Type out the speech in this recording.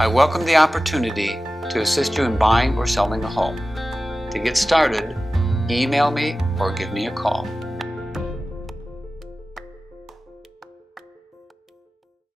I welcome the opportunity to assist you in buying or selling a home. To get started, email me or give me a call.